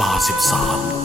ลาสิบสาม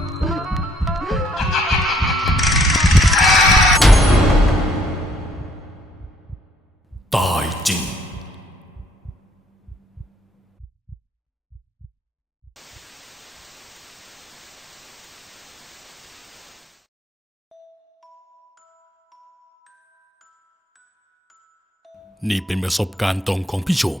นี่เป็นประสบการณ์ตรงของพี่โฉม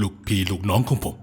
ลูกพี่ลูกน้องของผม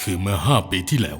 คือเมื่อห้าปีที่แล้ว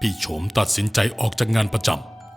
พี่โฉมตัดสินใจออกจากงานประจ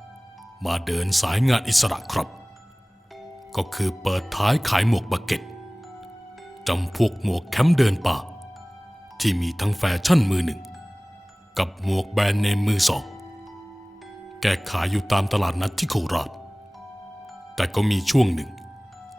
ำมาเดินสายงานอิสระครับ ก็คือเปิดท้ายขายหมวกบักเก็ตจำพวกหมวกแคมป์เดินป่า ที่มีทั้งแฟชั่นมือหนึ่ง กับหมวกแบรนด์เนมมือสอง แกขายอยู่ตามตลาดนัดที่โคราชแต่ก็มีช่วงหนึ่ง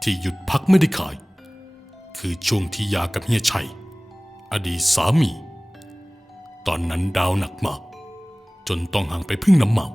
ที่หยุดพักไม่ได้ขาย คือช่วงที่ยากับเฮียชัย อดีตสามี ตอนนั้นดาวหนักมาก จนต้องห่างไปพึ่งน้ำเมา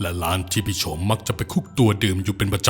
และร้านที่พี่โฉมมักจะไปคุกตัวดื่มอยู่เป็นประจ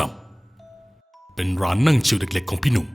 ำ เป็นร้านนั่งชิวเล็กๆของพี่หนุ่ม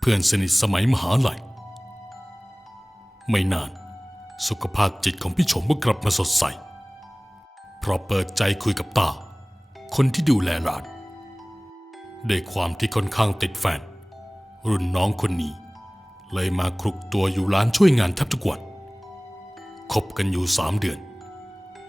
เพื่อนสนิทสมัยมหาลัย ไม่นานสุขภาพจิตของพี่โฉมก็กลับมาสดใส เพราะเปิดใจคุยกับตา คนที่ดูแลร้าน ด้วยความที่ค่อนข้างติดแฟน รุ่นน้องคนนี้ เลยมาคลุกตัวอยู่ร้านช่วยงานแทบทุกวันคบกันอยู่สามเดือน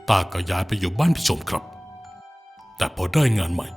ตาก็ย้ายไปอยู่บ้านพี่ชมครับ แต่พอได้งานใหม่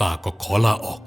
ตาก็ขอลาออก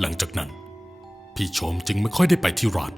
หลังจากนั้น พี่ชมจึงไม่ค่อยได้ไปที่ร้าน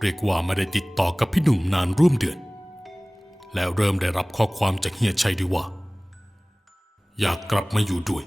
เรียกว่าไม่ได้ติดต่อกับพี่หนุ่มนานร่วมเดือน แล้วเริ่มได้รับข้อความจากเฮียชัยด้วยว่า อยากกลับมาอยู่ด้วย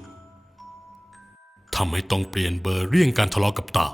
ทำให้ต้องเปลี่ยนเบอร์เรี่ยงการทะเลาะกับตา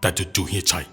แต่จู่ๆเฮียชัย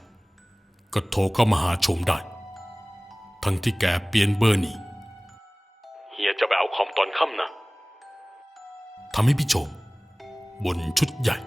ก็โทรเข้ามาหาชมได้ ทั้งที่แกเปลี่ยนเบอร์หนีเฮียจะไปเอาคอมตอนค่ำนะทำให้พี่ชมบ่นชุดใหญ่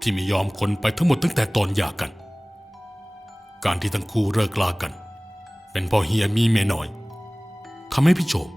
ที่ไม่ยอมคนไปทั้งหมดตั้งแต่ตอนหย่ากัน การที่ทั้งคู่เลิกลากัน เป็นเพราะเฮียมีเมียน้อยทำให้พี่โชม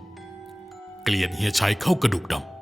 เกลียดเฮียชัยเข้ากระดูกดำ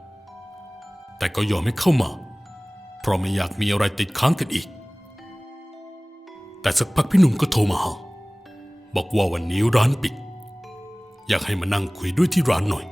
แต่ก็ยอมให้เข้ามา เพราะไม่อยากมีอะไรติดค้างกันอีก แต่สักพักพี่หนุ่มก็โทรมาหาบอกว่าวันนี้ร้านปิด อยากให้มานั่งคุยด้วยที่ร้านหน่อย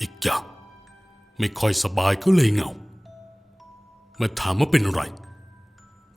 อีกอย่างไม่ค่อยสบายก็เลยเหงา เมื่อถามว่าเป็นอะไร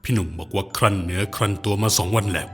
พี่หนุ่มบอกว่าครันเนื้อครันตัวมาสองวันแล้ว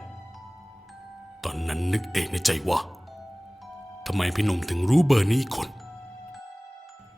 ตอนนั้นนึกเองในใจว่าทำไมพี่หนุ่มถึงรู้เบอร์นี้คน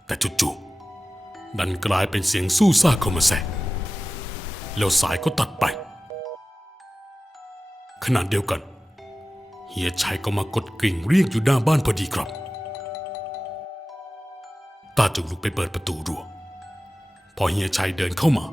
แต่จู่ๆ ดันกลายเป็นเสียงสู้ซ่าเข้ามาแทรกแล้วสายก็ตัดไป ขณะเดียวกัน เฮียชัยก็มากดกริ่งเรียกอยู่หน้าบ้านพอดีครับ ตาจึงลุกไปเปิดประตูรัวพอเฮียชัยเดินเข้ามา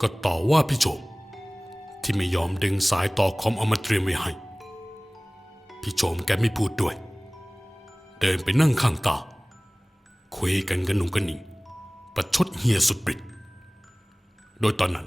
ก็ต่อว่าพี่โจมที่ไม่ยอมดึงสายต่อคอมเอามาเตรียมไว้ให้ พี่โจมแกไม่พูดด้วย เดินไปนั่งข้างตา คุยกันกันหนุ่งกันหนิง ประชดเฮียสุดฤทธิ์โดยตอนนั้น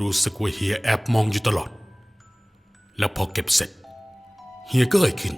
รู้สึกว่าเฮียแอบมองอยู่ตลอด แล้วพอเก็บเสร็จ เฮียก็เอ่ยขึ้น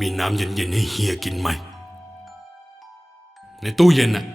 มีน้ำเย็นๆให้เฮียกินไหม ในตู้เย็นน่ะ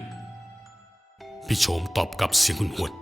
พี่โฉมตอบกลับเสียงหุนหวน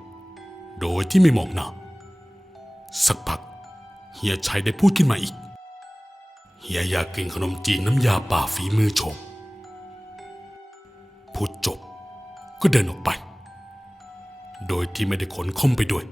โดยที่ไม่มองหน้า สักพัก เฮียชัยได้พูดขึ้นมาอีก เฮียอยากกินขนมจีนน้ำยาป่าฝีมือโฉม พูดจบก็เดินออกไป โดยที่ไม่ได้ขนคอมไปด้วย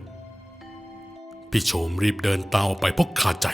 พี่โฉมรีบเดินตามออกไปเพราะขาดใจ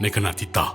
ในขณะที่ตา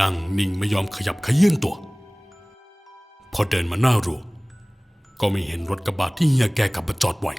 นั่งนิ่งไม่ยอมขยับขยื่นตัว พอเดินมาหน้ารั้วก็ไม่เห็นรถกระบะที่เฮียแกกลับมาจอดไว้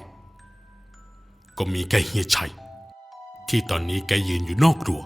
ก็มีแค่เฮียชัย ที่ตอนนี้แกยืนอยู่นอกรั้ว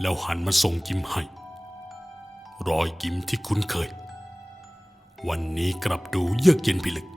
แล้วหันมาส่งยิ้มให้ รอยยิ้มที่คุ้นเคย วันนี้กลับดูเยือกเย็นพิลึก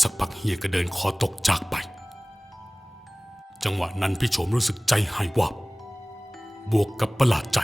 สักพักเฮียก็เดินคอตกจากไป จังหวะนั้นพี่โฉมรู้สึกใจหายวาบบวกกับประหลาดใจ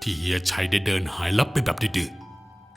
ที่เฮียชัยได้เดินหายลับไปแบบดื้อ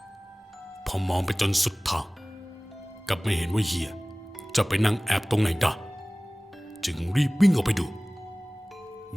ๆพอมองไปจนสุดทางกับไม่เห็นว่าเฮียจะไปนั่งแอบตรงไหนได้จึงรีบวิ่งออกไปดู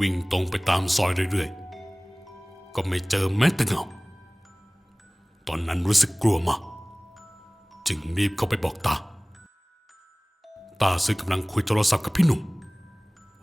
วิ่งตรงไปตามซอยเรื่อยๆ ก็ไม่เจอแม้แต่เงา ตอนนั้นรู้สึกกลัวมากจึงรีบเข้าไปบอกตา ตาซึ่งกำลังคุยโทรศัพท์กับพี่หนุ่ม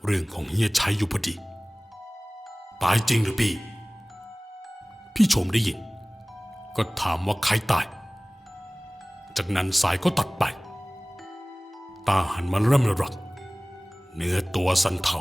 เรื่องของเฮียชัยอยู่พอดี ตายจริงหรือพี่ พี่ชมได้ยิน ก็ถามว่าใครตาย จากนั้นสายก็ตัดไป ตาหันมาเริ่มระรักเนื้อตัวสันเทา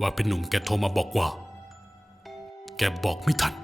ว่าเป็นหนุ่มแกโทรมาบอกว่า แกบอกไม่ทัน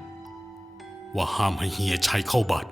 ว่าห้ามให้เฮียชัยเข้าบาน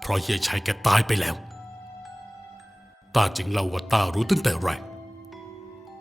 เพราะเฮียชัยแกตายไปแล้ว ตาจึงเล่าว่าตารู้ตั้งแต่แรก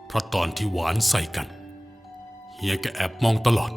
เพราะตอนที่หวานใส่กัน เฮียแกแอบมองตลอด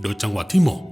โดยจังหวะที่มอง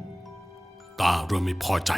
ตาเริ่มไม่พอใจ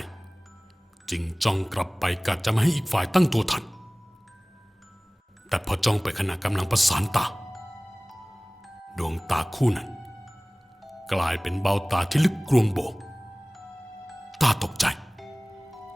จึงจ้องกลับไปกะจะไม่ให้อีกฝ่ายตั้งตัวทัน แต่พอจ้องไปขณะกำลังประสานตา ดวงตาคู่นั้น กลายเป็นเบ้าตาที่ลึกกลวงโบก ตาตกใจ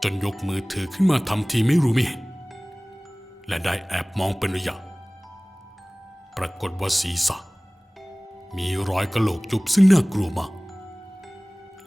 จนยกมือถือขึ้นมาทำทีไม่รู้ไม่เห็น และได้แอบมองเป็นระยะ ปรากฏว่าศีรษะ มีรอยกระโหลกยุบซึ่งน่ากลัวมาก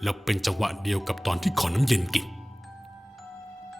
แล้วเป็นจังหวะเดียวกับตอนที่ขอน้ำเย็นกิน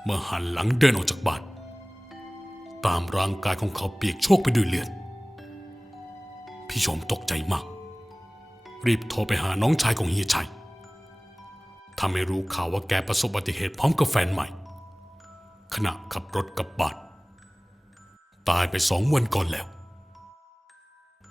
เมื่อหันหลังเดินออกจากบ้านตามร่างกายของเขาเปียกโชกไปด้วยเลือด พี่ชมตกใจมาก รีบโทรไปหาน้องชายของเฮียชัยทำให้รู้ข่าวว่าแกประสบอุบัติเหตุพร้อมกับแฟนใหม่ ขณะขับรถกลับบ้านตายไปสองวันก่อนแล้ว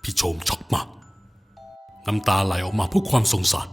พี่โชมช็อกมาก น้ำตาไหลออกมาเพื่อความสงสาร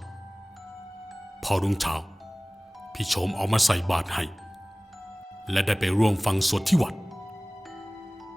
พอรุ่งเช้า พี่โชมเอามาใส่บาตรให้ และได้ไปร่วมฟังสวดที่วัด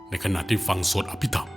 ในขณะที่ฟังสวดอภิธรรม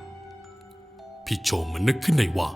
พี่โชมมันนึกขึ้นได้ว่า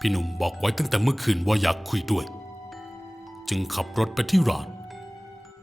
พี่หนุ่มบอกไว้ตั้งแต่เมื่อคืนว่าอยากคุยด้วย จึงขับรถไปที่ร้าน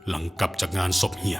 หลังกลับจากงานศพเฮีย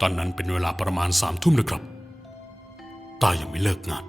ตอนนั้นเป็นเวลาประมาณสามทุ่มนะครับ ตายังไม่เลิกงาน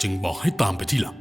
จึงบอกให้ตามไปที่หลัง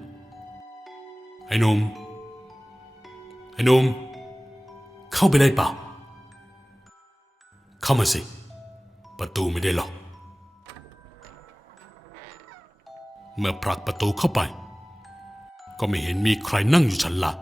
ไอ้นุ่มไอ้นุ่มเข้าไปได้เปล่า เข้ามาสิ ประตูไม่ได้ล็อก เมื่อผลักประตูเข้าไป ก็ไม่เห็นมีใครนั่งอยู่ชั้นล่าง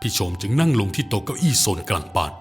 พี่โชมจึงนั่งลงที่โต๊ะเก้าอี้โซนกลางบ้าน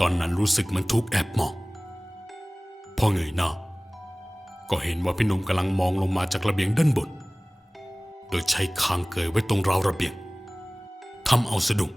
ตอนนั้นรู้สึกมันถูกแอบมอง พอเงยหน้า ก็เห็นว่าพี่หนุ่มกำลังมองลงมาจากระเบียงด้านบน โดยใช้คางเกยไว้ตรงราวระเบียงทำเอาสะดุ้ง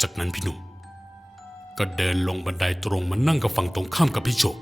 จากนั้นพี่หนุ่มก็เดินลงบันไดตรงมานั่งกับฝั่งตรงข้ามกับพี่โชค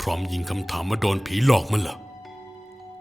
พร้อมยิงคำถามว่าโดนผีหลอกมันเหรอ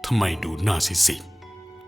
ทำไมดูหน้าซีด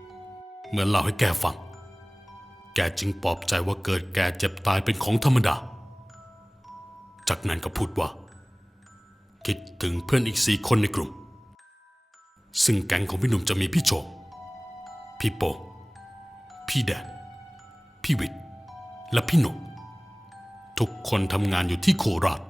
ๆเมื่อเล่าให้แกฟัง แกจึงปลอบใจว่าเกิดแกเจ็บตายเป็นของธรรมดา จากนั้นก็พูดว่า คิดถึงเพื่อนอีกสี่คนในกลุ่ม ซึ่งแก๊งของพี่หนุ่มจะมีพี่โชคพี่โป พี่แดน พี่วิทย์และพี่หนุ่มทุกคนทำงานอยู่ที่โคราช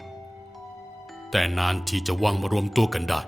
แต่นานที่จะว่างมารวมตัวกันได้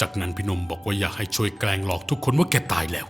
จากนั้นพี่นมบอกว่าอยากให้ช่วยแกล้งหลอกทุกคนว่าแกตายแล้ว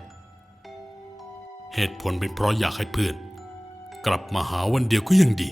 เหตุผลเป็นเพราะอยากให้เพื่อน กลับมาหาวันเดียวก็ยังดี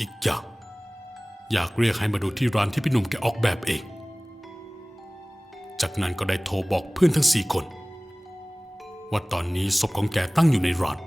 อีกอย่าง อยากเรียกให้มาดูที่ร้านที่พี่หนุ่มแกออกแบบเอง จากนั้นก็ได้โทรบอกเพื่อนทั้งสี่คน ว่าตอนนี้ศพของแกตั้งอยู่ในร้าน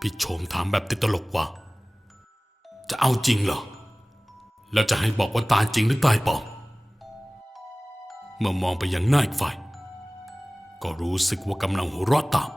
พี่โชมถามแบบติดตลกว่า จะเอาจริงเหรอ แล้วจะให้บอกว่าตายจริงหรือตายปลอม เมื่อมองไปยังหน้าอีกฝ่าย ก็รู้สึกว่ากำลังหัวเราะตาม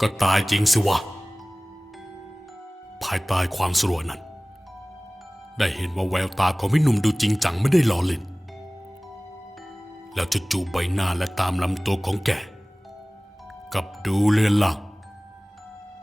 ก็ตายจริงสิวะ ภายใต้ความสรวนั้น ได้เห็นว่าแววตาของพี่หนุ่มดูจริงจังไม่ได้ล้อเล่น แล้วจู่ๆใบหน้าและตามลำตัวของแกกับดูเลือนลาง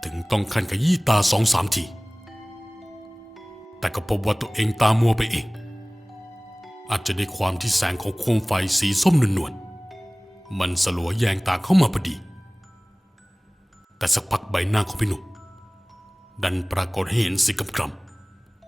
ถึงต้องขันขยี้ตาสองสามที แต่ก็พบว่าตัวเองตามัวไปเอง อาจจะได้ความที่แสงของโคมไฟสีส้มนวลๆมันสลัวแยงตาเข้ามาพอดี แต่สักพักใบหน้าของพี่หนุ่มดันปรากฏให้เห็นสิ่งกำ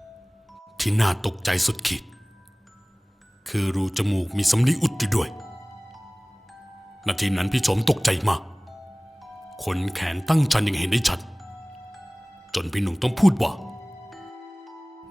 ๆที่น่าตกใจสุดขีด คือรูจมูกมีสำลีอุดอยู่ด้วย นาทีนั้นพี่ชมตกใจมาก ขนแขนตั้งชันยังเห็นได้ชัด จนพี่หนุ่มต้องพูดว่า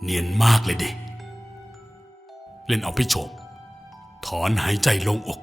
เนียนมากเลยเด็ เล่นเอาพี่โฉมถอนหายใจลงอก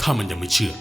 ถ้ามันยังไม่เชื่อ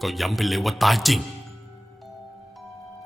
ก็ย้ำไปเลยว่าตายจริง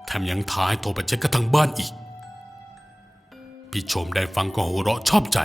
แถมยังท้ายโทรไปเช็คกันทั้งบ้านอีก พี่โฉมได้ฟังก็หัวเราะชอบใจ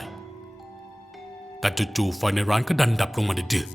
แต่จู่ๆไฟในร้านก็ดันดับลงมาดื้อ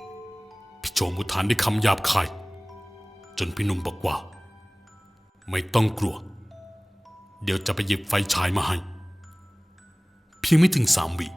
ๆพี่โฉมอุทานด้วยคำหยาบคาย จนพี่หนุ่มบอกว่า ไม่ต้องกลัว เดี๋ยวจะไปหยิบไฟฉายมาให้ พียงไม่ถึงสามวิ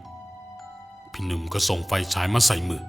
พี่หนุ่มก็ส่งไฟฉายมาใส่มือ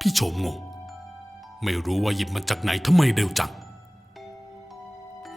พี่โฉมงง ไม่รู้ว่าหยิบมาจากไหนทำไมเร็วจัง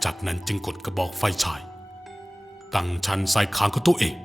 จากนั้นจึงกดกระบอกไฟฉาย ตั้งชันใส่คางของตัวเอง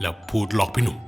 แล้วพูดหลอกพี่หนุ่ม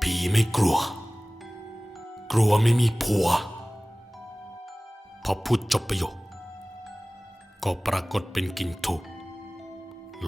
ผีไม่กลัว กลัวไม่มีผัว พอพูดจบประโยค ก็ปรากฏเป็นกิ่งถูก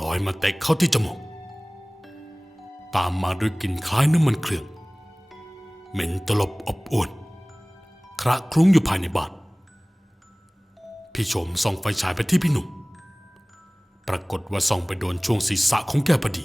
ลอยมาเตะเข้าที่จมูก ตามมาด้วยกลิ่นคล้ายน้ำมันเครื่อง เหม็นตลบอบอวนคระคลุ้งอยู่ภายในบ้านพี่โฉมส่องไฟฉายไปที่พี่หนุ่ม ปรากฏว่าส่องไปโดนช่วงศีรษะของแกพอดี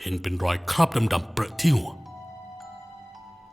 เห็นเป็นรอยคราบดำๆเปรอะที่หัว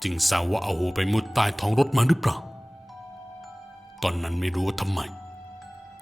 จึงแซวว่าเอาหัวไปมุดใต้ท้องรถมาหรือเปล่า ตอนนั้นไม่รู้ว่าทำไม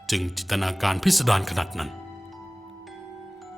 จึงจินตนาการพิสดารขนาดนั้น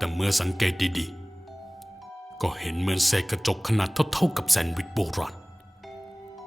แต่เมื่อสังเกตดีๆ ก็เห็นเหมือนเศษกระจกขนาดเท่าๆกับแซนด์วิชโบราณ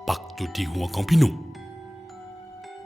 ปักอยู่ที่หัวของพี่หนุ่ม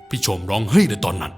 พี่โฉมร้องเฮ้ยในตอนนั้น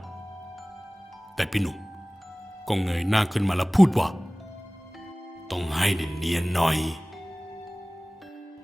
แต่พี่หนุ่มก็เงยหน้าขึ้นมาแล้วพูดว่า ต้องให้เนียนๆหน่อย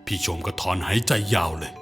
พี่โฉมก็ถอนหายใจยาวเลย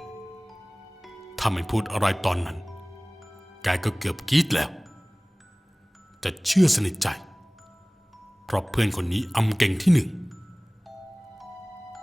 ถ้าไม่พูดอะไรตอนนั้นแกก็เกือบกรีดแล้ว จะเชื่อสนิทใจ เพราะเพื่อนคนนี้อำเก่งที่หนึ่ง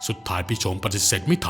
สุดท้ายพี่โฉมปฏิเสธไม่ท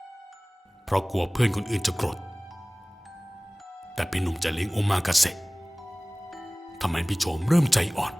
ำเพราะกลัวเพื่อนคนอื่นจะโกรธ แต่พี่หนุ่มจะเลี้ยงโอมากาเสะทำไมพี่โฉมเริ่มใจอ่อน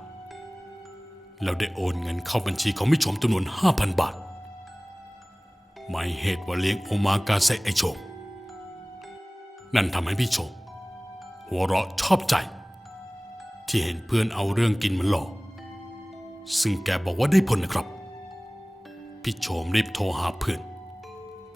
แล้วได้โอนเงินเข้าบัญชีของพี่โฉมจำนวน5,000บาทหมายเหตุว่าเลี้ยงโอมากาเสะไอโฉมนั่นทำให้พี่โฉมหัวเราะชอบใจ ที่เห็นเพื่อนเอาเรื่องกินมันหลอก ซึ่งแกบอกว่าได้ผลนะครับ พี่โฉมรีบโทรหาเพื่อน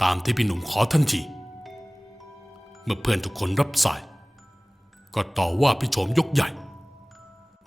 ตามที่พี่หนุ่มขอทันที เมื่อเพื่อนทุกคนรับสาย ก็ต่อว่าพี่โฉมยกใหญ่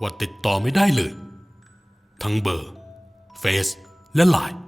ว่าติดต่อไม่ได้เลย ทั้งเบอร์ เฟซและไลน์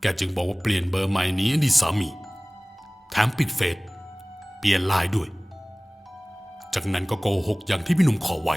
แกจึงบอกว่าเปลี่ยนเบอร์ใหม่นี้อดีตสามี แถมปิดเฟซเปลี่ยนไลน์ด้วย จากนั้นก็โกหกอย่างที่พี่หนุ่มขอไว้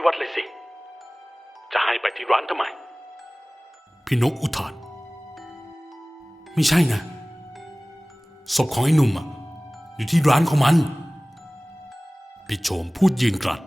ที่วัดเลยสิ จะให้ไปที่ร้านทำไม พี่นกอุทาน ไม่ใช่นะ ศพของไอ้หนุ่มอะอยู่ที่ร้านของมัน พี่โฉมพูดยืนกรัด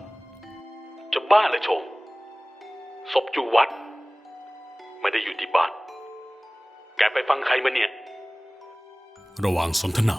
จะบ้าเลยโฉม ศพอยู่วัด ไม่ได้อยู่ที่บ้าน แกไปฟังใครมาเนี่ย ระหว่างสนทนา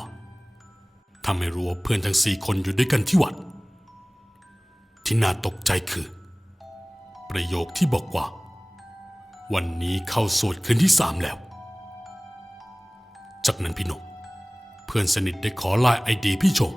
ทำให้รู้ว่าเพื่อนทั้งสี่คนอยู่ด้วยกันที่วัด ที่น่าตกใจคือ ประโยคที่บอกว่า วันนี้เข้าสวดคืนที่สามแล้ว จากนั้นพี่นกเพื่อนสนิทได้ขอไลน์ไอดีพี่โฉม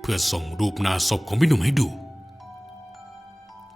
เพื่อส่งรูปนาศพของพี่หนุ่มให้ดู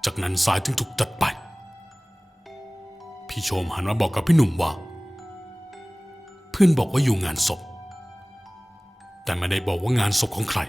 จากนั้นสายจึงถูกตัดไป พี่ชมหันมาบอกกับพี่หนุ่มว่า เพื่อนบอกว่าอยู่งานศพ แต่ไม่ได้บอกว่างานศพของใคร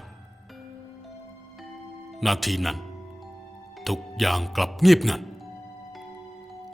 นาทีนั้น ทุกอย่างกลับเงียบงัน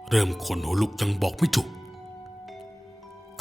เริ่มขนหัวลุกยังบอกไม่ถูก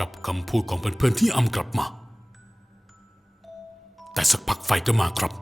กับคำพูดของเพื่อนๆที่อำกลับมา แต่สักพักไฟก็มาครับ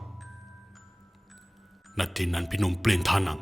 นาทีนั้นพี่หนุ่มเปลี่ยนท่านั่ง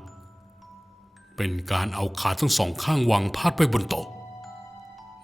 เป็นการเอาขาทั้งสองข้างวางพาดไปบนโต๊ะ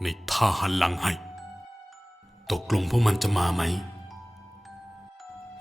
ในท่าหันหลังให้ ตกลงพวกมันจะมาไหม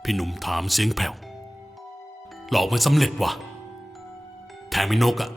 พี่หนุ่มถามเสียงแผ่ว หลอกมันสำเร็จว่ะ แถมไอ้นกอะ่ะ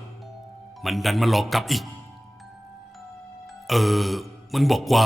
มันดันมาหลอกกลับอีก เออ มันบอกว่า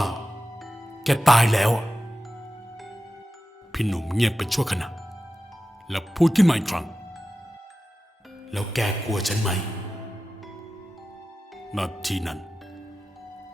แกตายแล้วอะพี่หนุ่มเงียบไปชั่วขณะ แล้วพูดขึ้นมาอีกครั้ง แล้วแกกลัวฉันไหมนาทีนั้น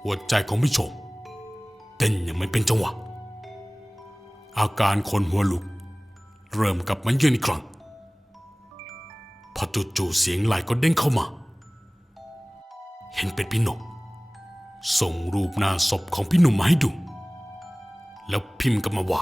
หัวใจของพี่ชมเต้นยังไม่เป็นจังหวะ อาการคนหัวลุก เริ่มกลับมาเยือนอีกครั้ง พอจู่ๆเสียงไหลก็เด้งเข้ามา เห็นเป็นพี่หนก ส่งรูปหน้าศพของพี่หนุ่มมาให้ดู แล้วพิมพ์กับมาว่า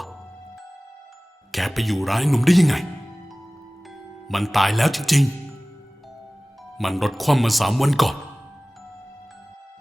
แกไปอยู่ร้านไอ้หนุ่มได้ยังไง มันตายแล้วจริงๆ มันรถคว่ำมาสามวันก่อน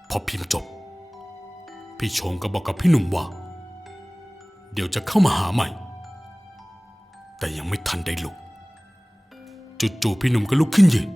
พอพิมพ์จบ พี่ชงก็บอกกับพี่หนุ่มว่า เดี๋ยวจะเข้ามาหาใหม่ แต่ยังไม่ทันได้ลุก จู่ๆพี่หนุ่มก็ลุกขึ้นยืน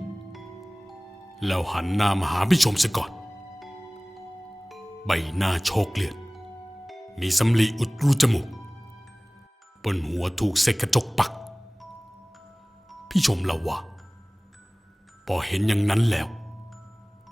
แล้วหันหน้ามาหาพี่ชมซะก่อน ใบหน้าโชกเลือด มีสำลีอุดรูจมูก บนหัวถูกเศษกระจกปัก พี่ชมเล่าว่า พอเห็นอย่างนั้นแล้ว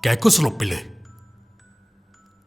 แกก็สลบไปเลย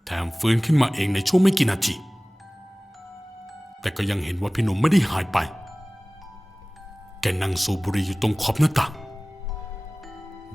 แถมฟื้นขึ้นมาเองในช่วงไม่กี่นาที แต่ก็ยังเห็นว่าพี่หนุ่มไม่ได้หายไป แกนั่งสูบบุหรี่อยู่ตรงขอบหน้าต่าง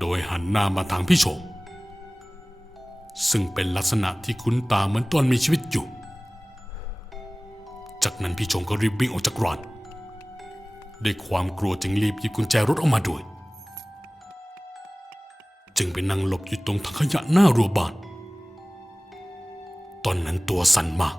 โดยหันหน้ามาทางพี่ชมซึ่งเป็นลักษณะที่คุ้นตาเหมือนตอนมีชีวิตอยู่ จากนั้นพี่ชงก็รีบวิ่งออกจากร้านด้วยความกลัวจึงรีบหยิบกุญแจรถออกมาด้วย จึงไปนั่งหลบอยู่ตรงถังขยะหน้ารั้วบ้าน ตอนนั้นตัวสั่นมาก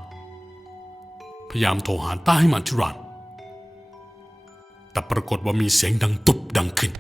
พยายามโทรหาต้าให้มาที่ร้าน แต่ปรากฏว่ามีเสียงดังตุบดังขึ้น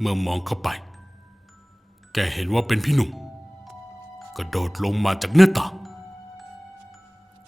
เมื่อมองเข้าไป แกเห็นว่าเป็นพี่หนุ่มกระโดดลงมาจากหน้าต่าง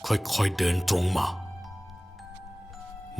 ค่อยๆเดินตรงมา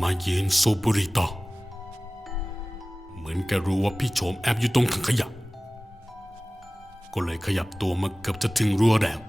มายืนสูบบุหรี่ต่อ เหมือนแกรู้ว่าพี่โฉมแอบอยู่ตรงถังขยะ ก็เลยขยับตัวมาเกือบจะถึงรั้วแล้ว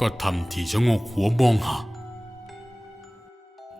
ก็ทำทีชะโงกหัวมองหา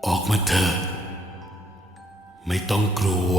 ออกมาเถอะไม่ต้องกลัว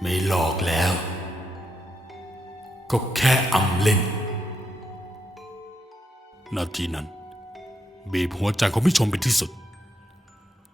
ไม่หลอกแล้ว ก็แค่อำเล่น นาทีนั้น บีบหัวใจของพี่ชมเป็นที่สุด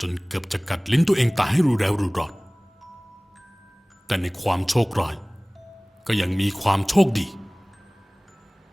จนเกือบจะกัดลิ้นตัวเองตายให้รู้แล้วรู้รอด แต่ในความโชคร้าย ก็ยังมีความโชคดี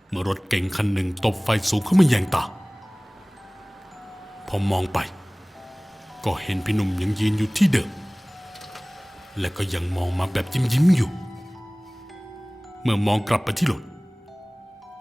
เมื่อรถเก๋งคันหนึ่งตบไฟสูงขึ้นมาแยงตา พอมองไป ก็เห็นพี่หนุ่มยังยืนอยู่ที่เดิม และก็ยังมองมาแบบยิ้มยิ้มอยู่ เมื่อมองกลับไปที่รถ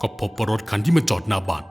ก็พบว่ารถคันที่มาจอดหน้าบ้าน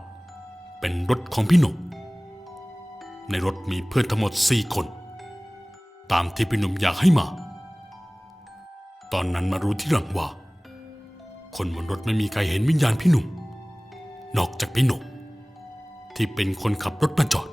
เป็นรถของพี่หนุ่ม ในรถมีเพื่อนทั้งหมดสี่คน ตามที่พี่หนุ่มอยากให้มา ตอนนั้นมารู้ที่หลังว่า คนบนรถไม่มีใครเห็นวิญญาณพี่หนุ่ม นอกจากพี่หนุ่มที่เป็นคนขับรถมาจอด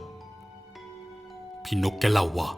พี่นกแกเล่าว่า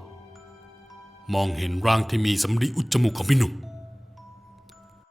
มองเห็นร่างที่มีสำลีอุดจมูกของพี่หนุ่ม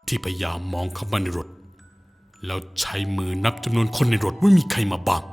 ที่พยายามมองเข้ามาในรถ แล้วใช้มือนับจำนวนคนในรถว่ามีใครมาบ้าง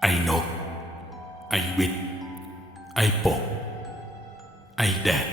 ไอ้นก ไอ้วิทย์ไอ้ปก ไอ้แดน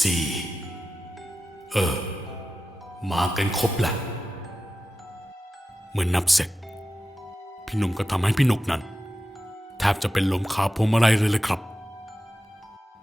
สี่เออ มากันครบแหละเมื่อนับเสร็จ พี่หนุ่มก็ทำให้พี่นกนั้น บจะเป็นลมขาพวงมาลัยเลยเลยครับ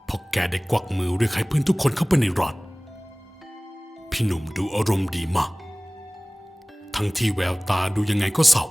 พราะแกได้กวักมือเรียกให้เพื่อนทุกคนเข้าไปในร้านพี่หนุ่มดูอารมณ์ดีมาก ทั้งที่แววตาดูยังไงก็เศร้า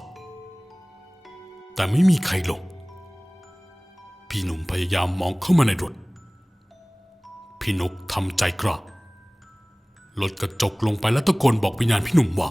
แต่ไม่มีใครลง พี่หนุ่มพยายามมองเข้ามาในรถ พี่นกทำใจกล้าลดกระจกลงไปแล้วตะโกนบอกวิญญาณพี่หนุ่มว่า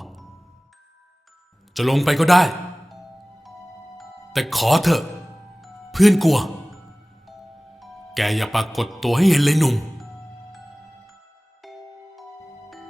จะลงไปก็ได้ แต่ขอเถอะ พื่อนกลัว แกอย่าปรากฏตัวให้เห็นเลยหนุ่ม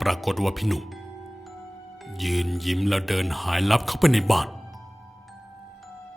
ปรากฏว่าพี่หนุ่ม ยืนยิ้มแล้วเดินหายลับเข้าไปในบ้าน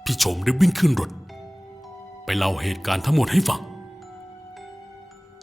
พี่ชมได้วิ่งขึ้นรถ ไปเล่าเหตุการณ์ทั้งหมดให้ฟัง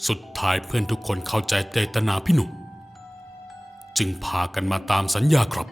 สุดท้ายเพื่อนทุกคนเข้าใจเจตนาพี่หนุ่ม จึงพากันมาตามสัญญาครับ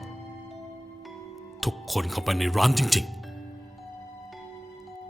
ทุกคนเข้าไปในร้านจริง ๆ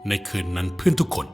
ในคืนนั้นเพื่อนทุกคน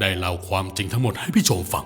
ได้เล่าความจริงทั้งหมดให้พี่โจมฟัง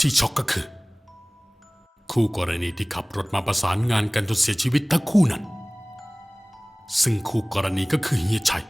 ที่ช็อกก็คือ คู่กรณีที่ขับรถมาประสานงานกันจนเสียชีวิตทั้งคู่นั้น ซึ่งคู่กรณีก็คือเฮียชัย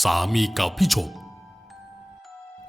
สามีเก่าพี่โจม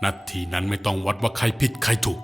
นาทีนั้นไม่ต้องวัดว่าใครผิดใครถูก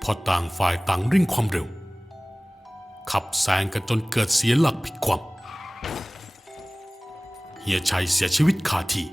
เพอต่างฝ่ายต่างเร่งความเร็ว ขับแซงกันจนเกิดเสียหลักพลิกคว่ำเฮีฮียชัยเสียชีวิตคาที่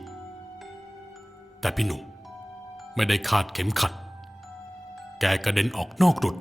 แต่พี่หนุ่มไม่ได้คาดเข็มขัด แกกระเด็นออกนอกรถ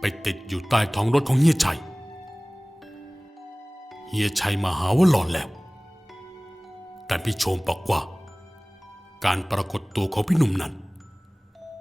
ไปติดอยู่ใต้ท้องรถของเฮียชัย เฮียชัยมาหาว่าหลอนแล้ว แต่พี่โชมบอกว่า การปรากฏตัวของพี่หนุ่มนั้น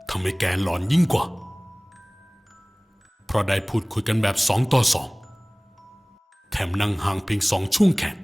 ทำให้แกหลอนยิ่งกว่า เพราะได้พูดคุยกันแบบสองต่อสองแถมนั่งห่างเพียงสองช่วงแขน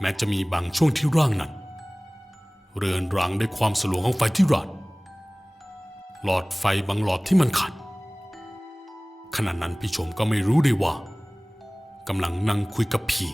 แม้จะมีบางช่วงที่ร่างนั้น เรือนรางด้วยความสลัวของไฟที่ราดหลอดไฟบางหลอดที่มันขาดขณะนั้นพี่ชมก็ไม่รู้ได้ว่ากำลังนั่งคุยกับผี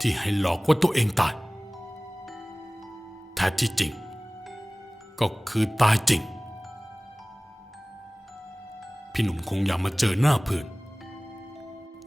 ที่ให้หลอกว่าตัวเองตายแท้ที่จริง ก็คือตายจริง พี่หนุ่มคงอยากมาเจอหน้าเพื่อน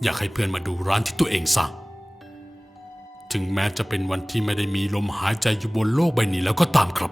อยากให้เพื่อนมาดูร้านที่ตัวเองสร้าง ถึงแม้จะเป็นวันที่ไม่ได้มีลมหายใจอยู่บนโลกใบนี้แล้วก็ตามครับ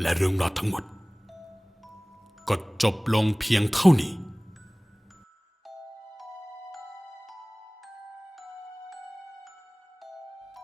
และเรื่องราวทั้งหมด ก็จบลงเพียงเท่านี้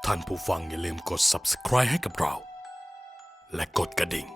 ท่านผู้ฟังอย่าลืมกด subscribe ให้กับเรา และกดกระดิ่ง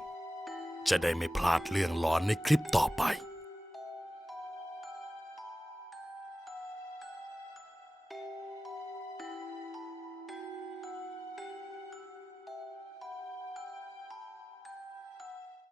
จะได้ไม่พลาดเรื่องหลอนในคลิปต่อไป